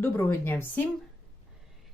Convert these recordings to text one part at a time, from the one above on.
Доброго дня всім!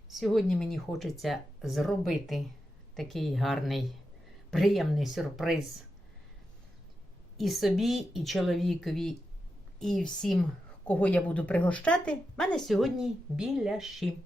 Сьогодні мені хочеться зробити такий гарний, приємний сюрприз і собі, і чоловікові, і всім, кого я буду пригощати. У мене сьогодні біляші.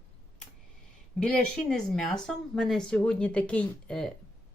Біляші не з м'ясом. У мене сьогодні такий е,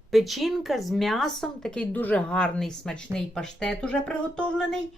печінка з м'ясом, такий дуже гарний смачний паштет уже приготовлений.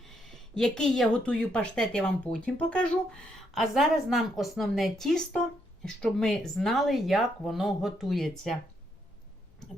Який я готую паштет, я вам потім покажу. А зараз нам основне тісто, щоб ми знали, як воно готується.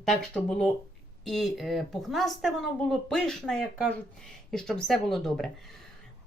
Так, щоб було і е, пухнасте воно було, пишне, як кажуть, і щоб все було добре.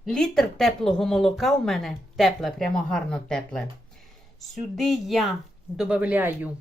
Літр теплого молока у мене тепле, прямо гарно тепле. Сюди я додаю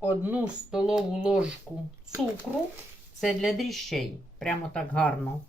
одну столову ложку цукру. Це для дріщей. Прямо так гарно.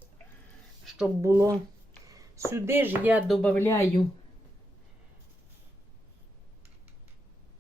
Щоб було. Сюди ж я додаю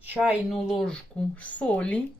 чайну ложку солі.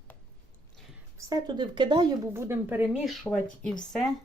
Все туди вкидаю, бо будемо перемішувати і все.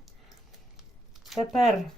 Тепер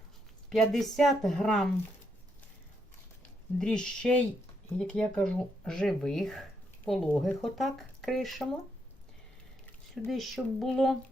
50 грам дріщей, як я кажу, живих, пологих, отак кришимо. Сюди, щоб було.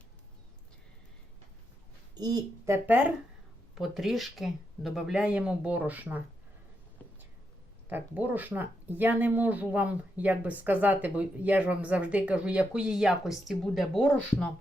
І тепер потрішки додаємо борошна. Так, борошна я не можу вам як би сказати, бо я ж вам завжди кажу, якої якості буде борошно,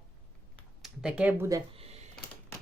таке буде.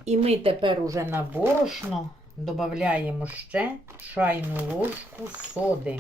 І ми тепер уже на борошно додаємо ще чайну ложку соди.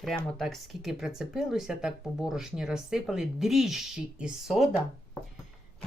Прямо так, скільки прицепилося, так по борошні розсипали. Дріжджі і сода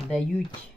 дають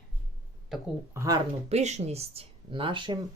таку гарну пишність нашим,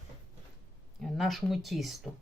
нашому тісту.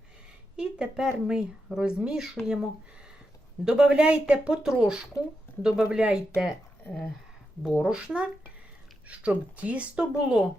І тепер ми розмішуємо. Добавляйте потрошку, додавайте е, борошна, щоб тісто було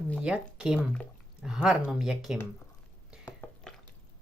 м'яким, гарно м'яким.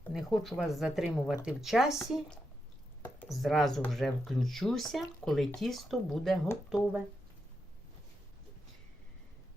Не хочу вас затримувати в часі. Зразу вже включуся, коли тісто буде готове.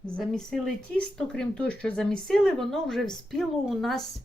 Замісили тісто, крім того, що замісили, воно вже вспіло у нас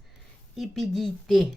і підійти.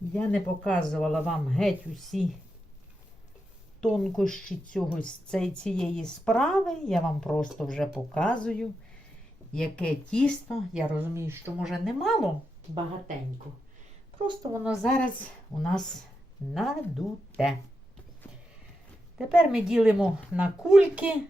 Я не показувала вам геть усі тонкощі цього, цієї справи. Я вам просто вже показую, яке тісто. Я розумію, що, може, немало, багатенько. Просто воно зараз у нас надуте. Тепер ми ділимо на кульки.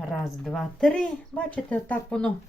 Раз, два, три. Бачите, отак воно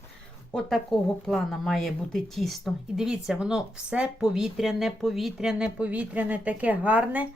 отакого плана має бути тісто. І дивіться, воно все повітряне, повітряне, повітряне, таке гарне.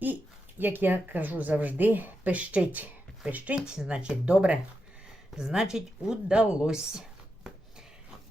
І, як я кажу завжди, пищить. Пищить, значить, добре. Значить, удалось.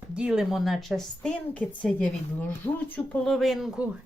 Ділимо на частинки. Це я відложу цю половинку.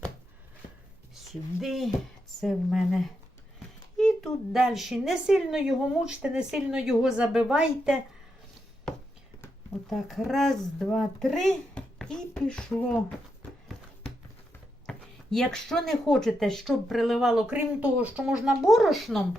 Сюди. Це в мене. Тут далі. Не сильно його мучте, не сильно його забивайте. Отак, раз, два, три і пішло. Якщо не хочете, щоб приливало, крім того, що можна борошном,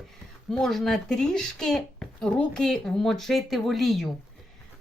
можна трішки руки вмочити в олію.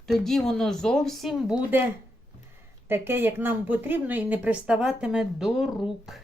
Тоді воно зовсім буде таке, як нам потрібно, і не приставатиме до рук.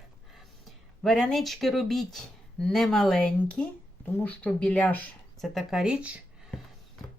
Варянички робіть немаленькі, тому що біляш це така річ.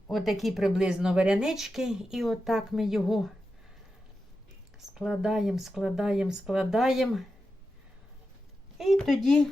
Отакі приблизно варянички, і отак ми його складаємо, складаємо, складаємо. І тоді,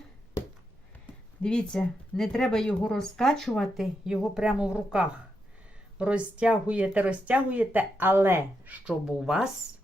дивіться, не треба його розкачувати, його прямо в руках. Розтягуєте, розтягуєте, але щоб у вас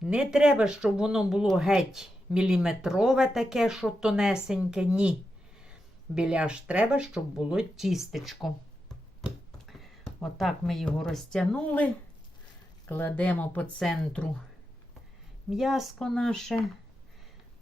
не треба, щоб воно було геть міліметрове таке, що тонесеньке. Ні. Біляш треба, щоб було тістечко. Отак ми його розтягнули, кладемо по центру м'яско наше,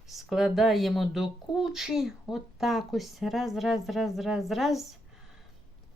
складаємо до кучі, отак ось, раз, раз, раз, раз, раз.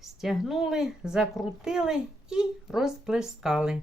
Стягнули, закрутили і розплескали.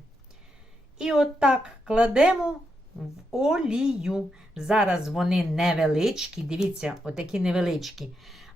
І отак кладемо в олію. Зараз вони невеличкі, дивіться, отакі невеличкі.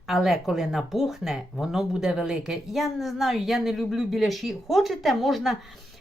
Але коли напухне, воно буде велике. Я не знаю, я не люблю біляші. Хочете, можна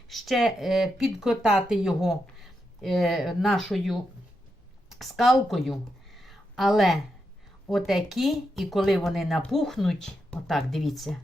ще е, підкотати його е, нашою скалкою. Але отакі, і коли вони напухнуть, отак, дивіться,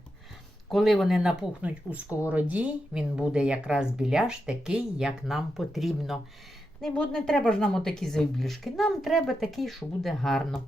коли вони напухнуть у сковороді, він буде якраз біляш такий, як нам потрібно. Не, не треба ж нам отакі завбільшки. Нам треба такий, що буде гарно.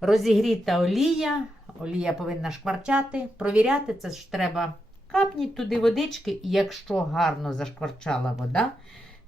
Розігріта олія, олія повинна шкварчати. Провіряти це ж треба. Капніть туди водички, і якщо гарно зашкварчала вода,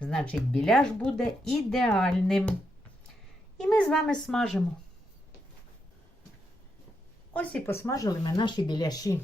значить біляш буде ідеальним. І ми з вами смажимо. Ось і посмажили ми наші біляші.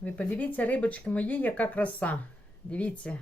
Ви подивіться, рибочки мої, яка краса. Дивіться,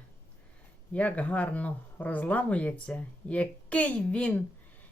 як гарно розламується, який він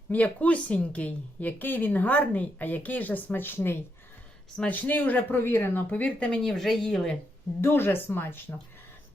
м'якусінький, який він гарний, а який же смачний. Смачний вже провірено, повірте мені, вже їли. Дуже смачно.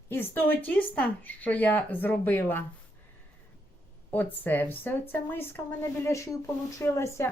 І з того тіста, що я зробила, оце все, оця миска в мене біляшів получилася.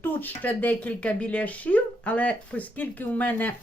Тут ще декілька біляшів, але оскільки в мене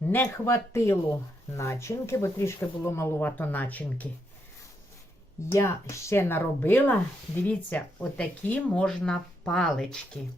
не хватило начинки, бо трішки було малувато начинки. Я ще наробила, дивіться, отакі можна палички.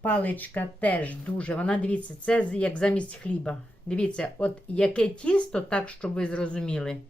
Паличка теж дуже, вона, дивіться, це як замість хліба. Дивіться, от яке тісто, так, щоб ви зрозуміли.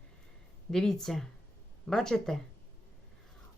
Дивіться, бачите?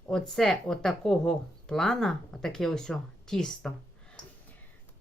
Оце отакого плана, отаке ось тісто.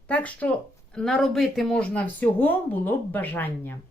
Так що наробити можна всього, було б бажання.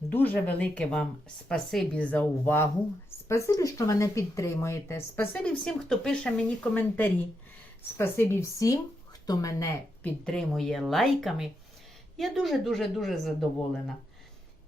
Дуже велике вам спасибі за увагу. Спасибі, що мене підтримуєте. Спасибі всім, хто пише мені коментарі. Спасибі всім, хто мене підтримує лайками. Я дуже-дуже дуже задоволена.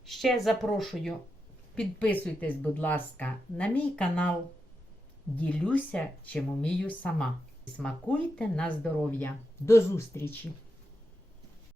Ще запрошую, підписуйтесь, будь ласка, на мій канал. Ділюся, чим умію сама. Смакуйте на здоров'я. До зустрічі!